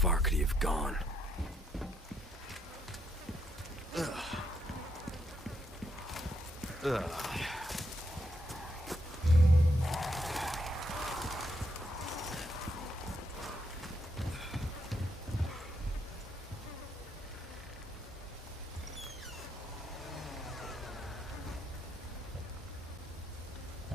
Far could he have gone?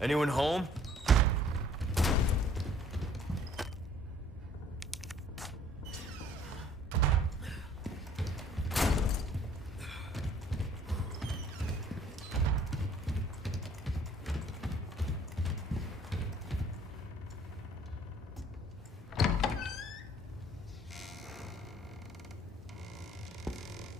Anyone home?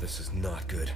This is not good.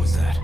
Was that?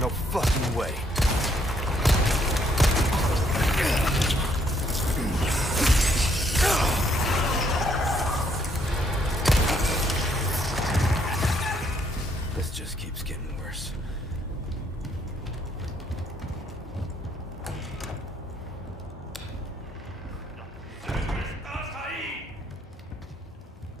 No fucking way.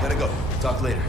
Gotta go. Talk later.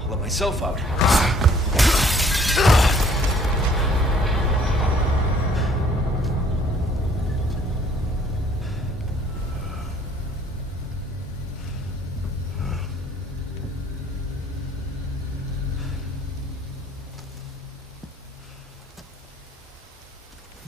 I'll let myself out.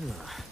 ¡Agarradlo!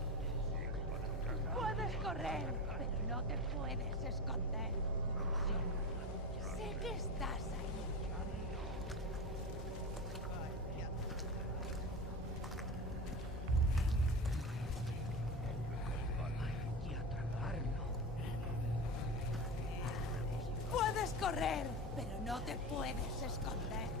Correr, pero no te puedes esconder.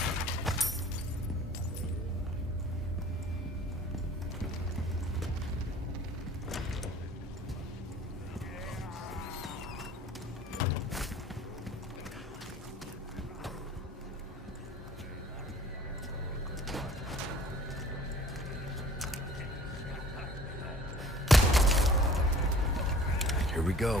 Go.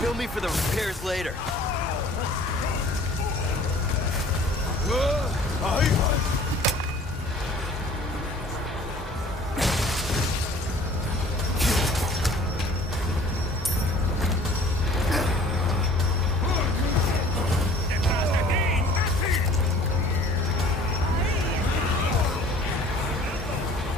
Bill me for the repairs later.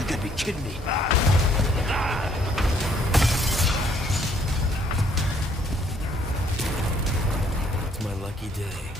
You gotta be kidding me. It's my lucky day.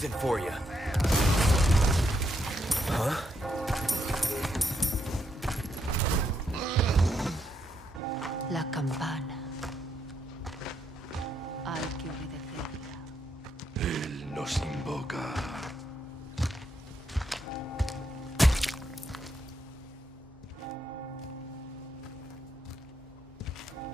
Present for you.